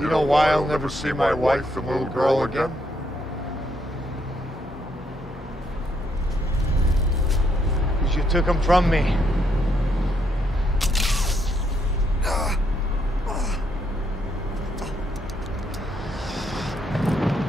You know why I'll never see my wife and little girl again? Because you took them from me.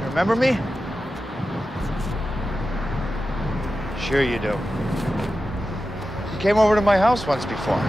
Remember me? Sure you do. You came over to my house once before.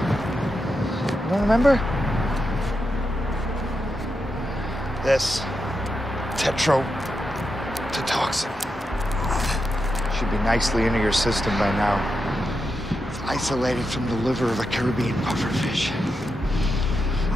You don't remember? This tetrodotoxin should be nicely into your system by now. It's isolated from the liver of a Caribbean pufferfish.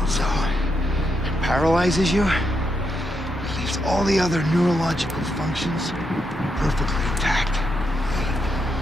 So, it paralyzes you, it leaves all the other neurological functions perfectly intact.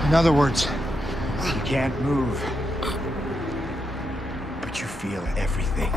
In other words, you can't move, but you feel everything.